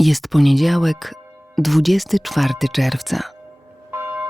Jest poniedziałek, 24 czerwca.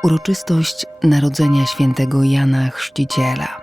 Uroczystość narodzenia świętego Jana Chrzciciela.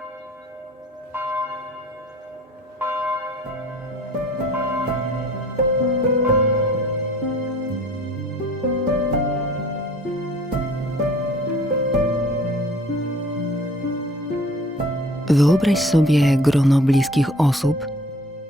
Wyobraź sobie grono bliskich osób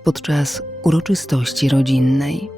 podczas uroczystości rodzinnej.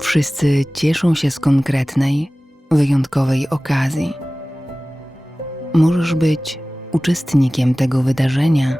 Wszyscy cieszą się z konkretnej, wyjątkowej okazji. Możesz być uczestnikiem tego wydarzenia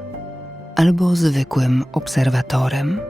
albo zwykłym obserwatorem.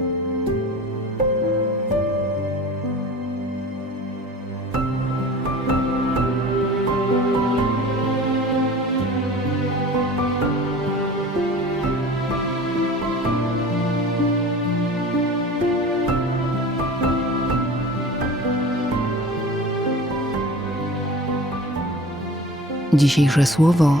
Dzisiejsze słowo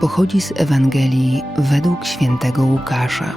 pochodzi z Ewangelii według świętego Łukasza.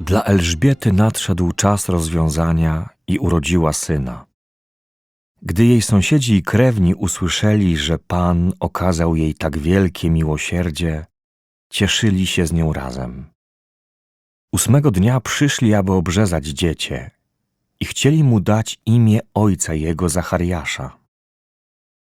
Dla Elżbiety nadszedł czas rozwiązania i urodziła syna. Gdy jej sąsiedzi i krewni usłyszeli, że Pan okazał jej tak wielkie miłosierdzie, cieszyli się z nią razem. Ósmego dnia przyszli, aby obrzezać dziecię i chcieli mu dać imię ojca jego Zachariasza.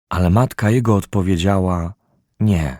Ale matka jego odpowiedziała: Nie,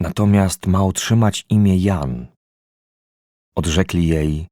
natomiast ma otrzymać imię Jan. Odrzekli jej: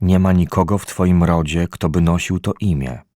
Nie ma nikogo w twoim rodzie, kto by nosił to imię.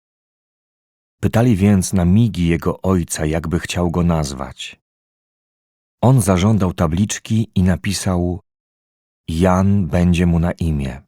Pytali więc na migi jego ojca, jakby chciał go nazwać. On zażądał tabliczki i napisał: Jan będzie mu na imię.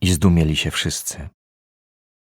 I zdumieli się wszyscy.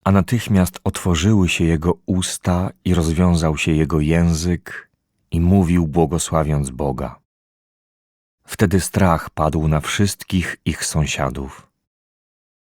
A natychmiast otworzyły się jego usta i rozwiązał się jego język i mówił, błogosławiąc Boga. Wtedy strach padł na wszystkich ich sąsiadów.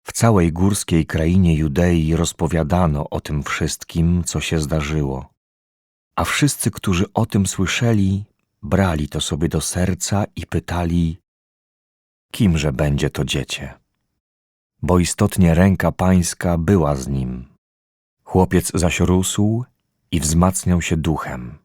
W całej górskiej krainie Judei rozpowiadano o tym wszystkim, co się zdarzyło. A wszyscy, którzy o tym słyszeli, brali to sobie do serca i pytali, kimże będzie to dziecię. Bo istotnie ręka pańska była z nim. Chłopiec zaś rósł i wzmacniał się duchem,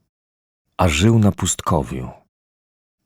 a żył na pustkowiu,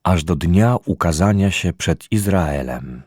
aż do dnia ukazania się przed Izraelem.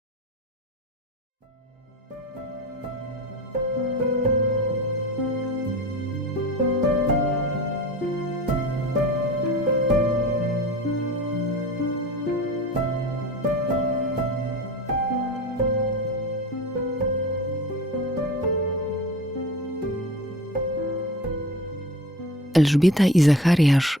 Elżbieta i Zachariasz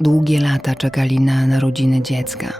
długie lata czekali na narodziny dziecka.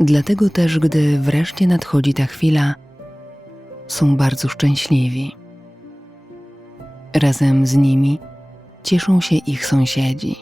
Dlatego też, gdy wreszcie nadchodzi ta chwila, są bardzo szczęśliwi. Razem z nimi cieszą się ich sąsiedzi.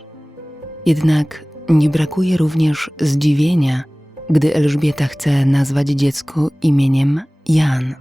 Jednak nie brakuje również zdziwienia, gdy Elżbieta chce nazwać dziecko imieniem Jan.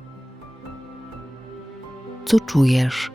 Co czujesz,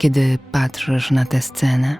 kiedy patrzysz na tę scenę?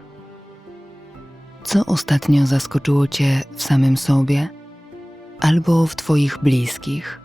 Co ostatnio zaskoczyło Cię w samym sobie albo w Twoich bliskich?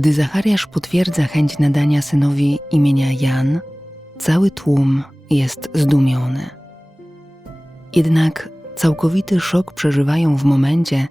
Gdy Zachariasz potwierdza chęć nadania synowi imienia Jan, cały tłum jest zdumiony. Jednak całkowity szok przeżywają w momencie,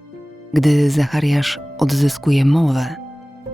gdy Zachariasz odzyskuje mowę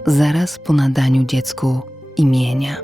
zaraz po nadaniu dziecku imienia.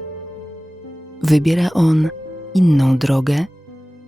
Wybiera on inną drogę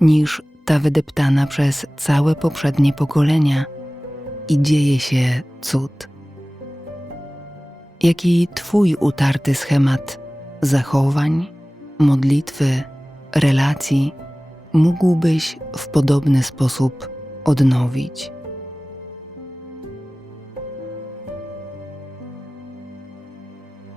niż ta wydeptana przez całe poprzednie pokolenia i dzieje się cud. Jaki Twój utarty schemat zachowań, modlitwy, relacji mógłbyś w podobny sposób odnowić?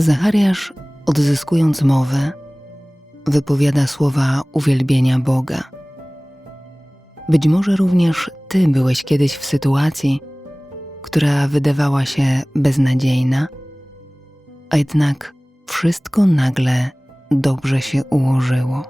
Zachariasz, odzyskując mowę, wypowiada słowa uwielbienia Boga. Być może również Ty byłeś kiedyś w sytuacji, która wydawała się beznadziejna, a jednak wszystko nagle dobrze się ułożyło.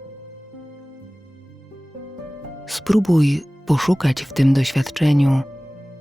Spróbuj poszukać w tym doświadczeniu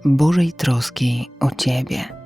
Bożej troski o Ciebie.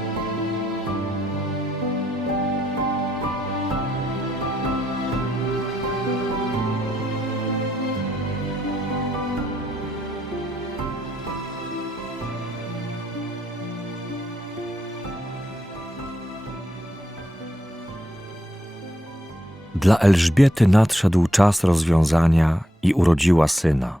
Dla Elżbiety nadszedł czas rozwiązania i urodziła syna.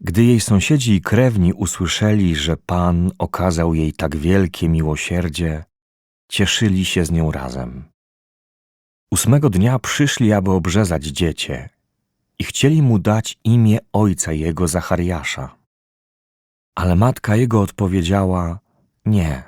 Gdy jej sąsiedzi i krewni usłyszeli, że Pan okazał jej tak wielkie miłosierdzie, cieszyli się z nią razem. Ósmego dnia przyszli, aby obrzezać dziecię i chcieli mu dać imię ojca jego Zachariasza. Ale matka jego odpowiedziała: Nie,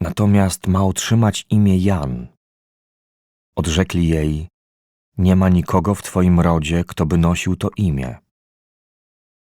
natomiast ma otrzymać imię Jan. Odrzekli jej: Nie ma nikogo w twoim rodzie, kto by nosił to imię.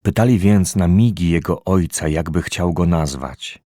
Pytali więc na migi jego ojca, jakby chciał go nazwać.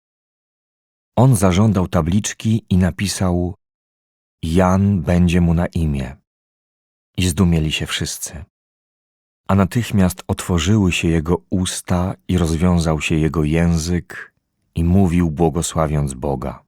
On zażądał tabliczki i napisał: Jan będzie mu na imię. I zdumieli się wszyscy. A natychmiast otworzyły się jego usta i rozwiązał się jego język i mówił, błogosławiąc Boga.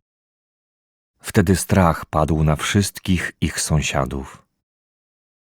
Wtedy strach padł na wszystkich ich sąsiadów.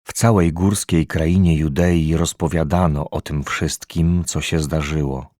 W całej górskiej krainie Judei rozpowiadano o tym wszystkim, co się zdarzyło.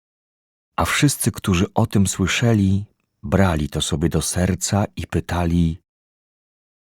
A wszyscy, którzy o tym słyszeli, brali to sobie do serca i pytali,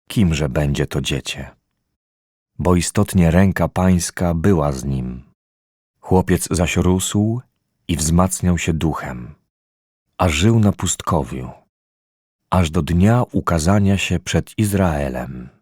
kimże będzie to dziecię. Bo istotnie ręka pańska była z nim. Chłopiec zaś rósł i wzmacniał się duchem, a żył na pustkowiu aż do dnia ukazania się przed Izraelem.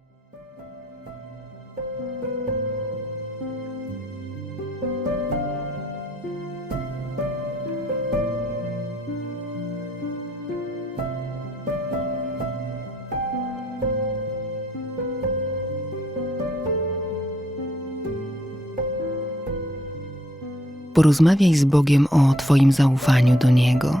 Porozmawiaj z Bogiem o Twoim zaufaniu do Niego.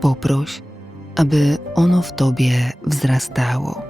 Poproś, aby ono w Tobie wzrastało.